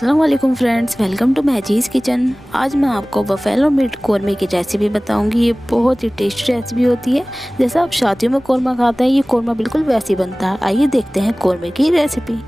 वालेकुम friends welcome to Maggie's kitchen आज मैं आपको बफेलो मीट कौरमे की रेसिपी बताऊँगी। ये बहुत ही टेस्टी रेसिपी होती है। जैसा आप शादियों में कौरमा खाते हैं, ये कौरमा बिल्कुल वैसे बनता है। आइए देखते हैं कौरमे की रेसिपी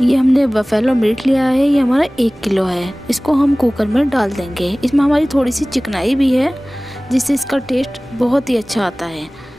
ये हमने बफेलो मीट लिया है। ये हमारा एक किलो है। इसको हम कुकर में डाल देंगे। इसमें हमारी थोड़ी सी चिकनाई भी है, जिससे इसका टेस्ट बहुत ही अच्छा आता है।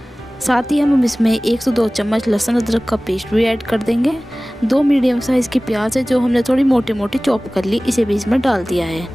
साथ ही हम इसमें एक से दो चम्मच लहसुन अदरक का पेस्ट भी ऐड कर देंगे। दो मीडियम साइज़ की प्याज है जो हमने थोड़ी मोटी मोटी चॉप कर ली, इसे भी इसमें डाल दिया है।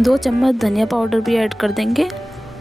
दो चम्मच धनिया पाउडर भी ऐड कर देंगे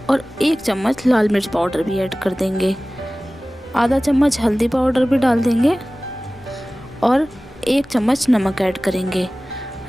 और एक चम्मच लाल मिर्च पाउडर भी ऐड कर देंगे। आधा चम्मच हल्दी पाउडर भी डाल देंगे और एक चम्मच नमक ऐड करेंगे।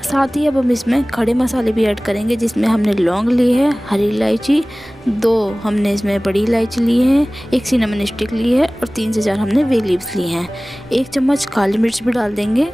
साथ ही अब हम इसमें खड़े मसाले भी ऐड करेंगे, जिसमें हमने लौंग ली है, हरी इलायची, दो हमने इसमें बड़ी इलायची ली है, एक सिनेमन स्टिक ली है और तीन से चार हमने वे लीव्स लिए हैं। एक चम्मच काली मिर्च भी डाल देंगे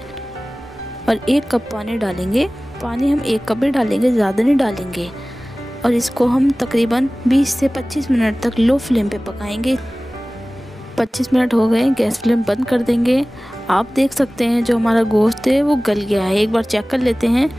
और एक कप पानी डालेंगे। पानी हम एक कप भी डालेंगे, ज़्यादा नहीं डालेंगे। और इसको हम तकरीबन 20 से 25 मिनट तक लो फ्लेम पे पकाएँगे। 25 मिनट हो गए गैस फ्लेम बंद कर देंगे। आप देख सकते हैं जो हमारा गोश्त है, वो गल गया है। एक बार चेक कर लेते हैं।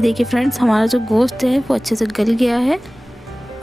देखिए फ्रेंड्स हमारा जो गोश्त है, वो अच्छे से गल गया है।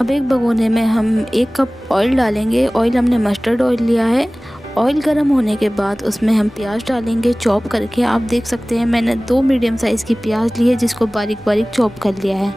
अब एक भगोने में हम एक कप ऑयल डालेंगे। ऑयल हमने मस्टर्ड ऑयल लिया है। ऑयल गर्म होने के बाद उसमें हम प्याज डालेंगे चॉप करके। आप देख सकते हैं, मैंने दो मीडियम साइज़ की प्याज ली है, जिसको बारीक बारीक चॉप कर लिया है।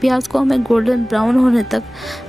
प्याज को हमें गोल्डन ब्राउन होने तक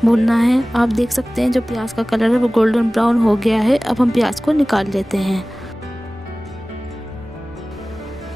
भूनना है। आप देख सकते हैं, जो प्याज का कलर है, वो गोल्डन ब्राउन हो गया है। अब हम प्याज को निकाल लेते हैं।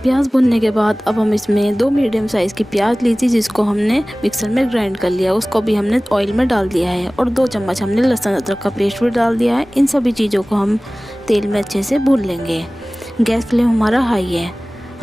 प्याज भुनने के बाद अब हम इसमें दो मीडियम साइज़ की प्याज ली थी जिसको हमने मिक्सर में ग्राइंड कर लिया। उसको भी हमने ऑयल में डाल दिया है और दो चम्मच हमने लहसुन अदरक का पेस्ट भी डाल दिया है। इन सभी चीज़ों को हम तेल में अच्छे से भून लेंगे। गैस फ्लेम हमारा हाई है।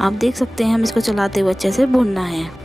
आप देख सकते हैं, हम इसको चलाते हुए अच्छे से भूनना है।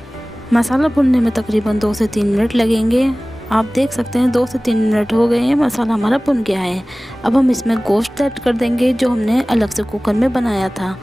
मसाला भुनने में तकरीबन दो से तीन मिनट लगेंगे। आप देख सकते हैं दो से तीन मिनट हो गए हैं, मसाला हमारा भुन गया है। अब हम इसमें गोश्त ऐड कर देंगे, जो हमने अलग से कुकर में बनाया था।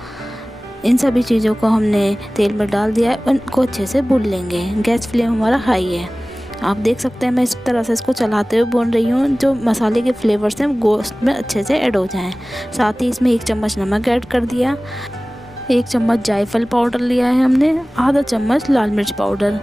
इन सभी चीज़ों को हमने तेल में डाल दिया है, उनको अच्छे से भून लेंगे। गैस फ्लेम हमारा हाई है। आप देख सकते हैं मैं इस तरह से इसको चलाते हुए भून रही हूँ, जो मसाले के फ्लेवर्स हैं गोश्त में अच्छे से ऐड हो जाएँ। साथ ही इसमें एक चम्मच नमक ऐड कर दिया। एक चम्मच जायफल पाउडर लिया है हमने, आधा चम्मच लाल मिर्च पाउडर,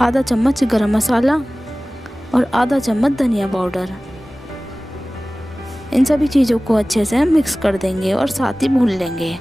आधा चम्मच गरम मसाला और आधा चम्मच धनिया पाउडर। इन सभी चीज़ों को अच्छे से मिक्स कर देंगे और साथ ही भून लेंगे।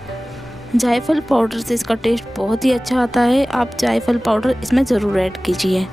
जायफल पाउडर से इसका टेस्ट बहुत ही अच्छा आता है। आप जायफल पाउडर इसमें ज़रूर ऐड कीजिए।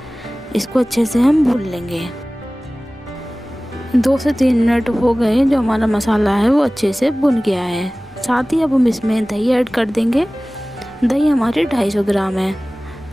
इसको अच्छे से हम भून लेंगे। दो से तीन मिनट हो गए जो हमारा मसाला है, वो अच्छे से भुन गया है। साथ ही अब हम इसमें दही ऐड कर देंगे। दही हमारे 250 ग्राम है।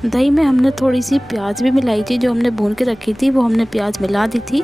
दही में हमने थोड़ी सी प्याज भी मिलाई थी, जो हमने भून के रखी थी, वो हमने प्याज मिला दी थी,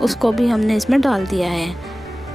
उसको भी हमने इसमें डाल दिया है।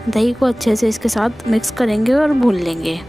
दही को अच्छे से इसके साथ मिक्स करेंगे और भून लेंगे।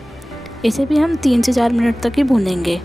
इसे भी हम तीन से चार मिनट तक ही भूनेंगे।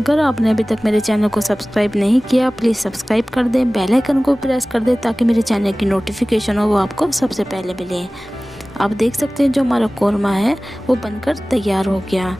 अगर आपने अभी तक मेरे चैनल को सब्सक्राइब नहीं किया, प्लीज़ सब्सक्राइब कर दें, बेल आइकन को प्रेस कर दें, ताकि मेरे चैनल की नोटिफिकेशन हो, वो आपको सबसे पहले मिले। आप देख सकते हैं जो हमारा कौरमा है, वो बनकर तैयार हो गया।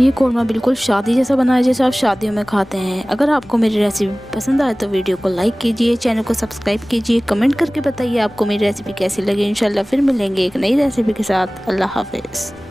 ये कौरमा बिल्कुल शादी जैसा बना है, जैसे आप शादियों में खाते हैं। अगर आपको मेरी रेसिपी पसंद आए तो वीडियो को लाइक कीजिए चैनल को सब्सक्राइब कीजिए कमेंट करके बताइए आपको मेरी रेसिपी कैसी लगी। इंशाल्लाह फिर मिलेंगे एक नई रेसिपी के साथ। अल्लाह हाफिज़।